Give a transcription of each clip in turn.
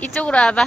이쪽으로 와봐.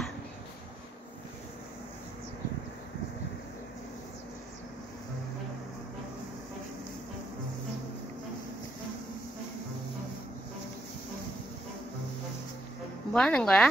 뭐 하는 거야?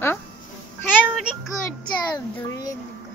어? 해우리 꿀처럼 놀리는 거야.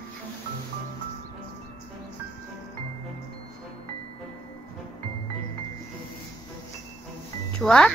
좋아?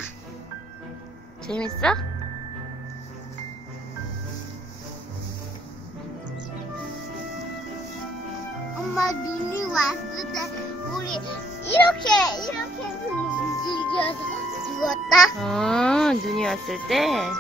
재밌어? 엄마 눈이 왔을 때 우리 이렇게 이렇게 움직여서 죽었다. 어, 눈이 왔을 때. 야.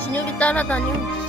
준혁이 따라다녀.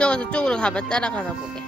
준혁아 저쪽으로 가봐. 따라가나 보게.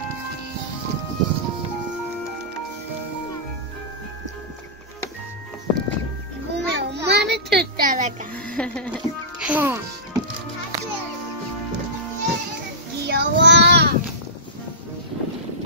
몸에 엄마를 쫓 따라가. 귀여워.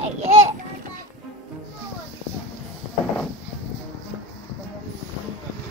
예.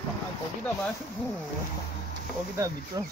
아, 거기다 말고 거기다 미끄러져